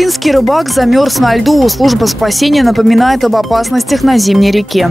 Клинский рыбак замерз на льду. Служба спасения напоминает об опасностях на зимней реке.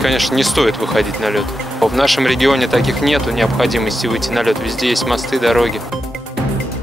Конечно, не стоит выходить на лед. В нашем регионе таких нету необходимости выйти на лед. Везде есть мосты, дороги.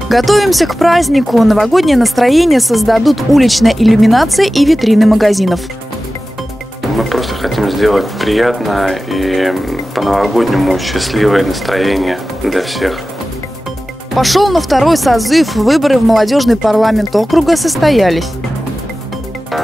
Готовимся к празднику. Новогоднее настроение создадут уличная иллюминация и витрины магазинов. Мы просто хотим сделать приятно и по-новогоднему счастливое настроение для всех. Пошел на второй созыв. Выборы в молодежный парламент округа состоялись.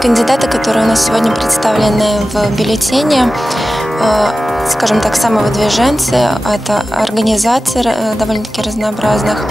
Кандидаты, которые у нас сегодня представлены в бюллетене, э, скажем так, самовыдвиженцы, это организации э, довольно-таки разнообразных.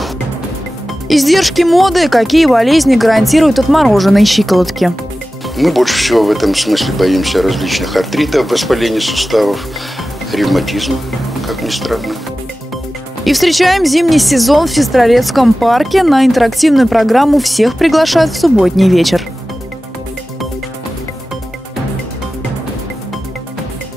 Издержки моды, какие болезни гарантируют отмороженные щиколотки. Мы больше всего в этом смысле боимся различных артритов, воспаления суставов, ревматизма, как ни странно. И встречаем зимний сезон в Сестрорецком парке. На интерактивную программу всех приглашают в субботний вечер.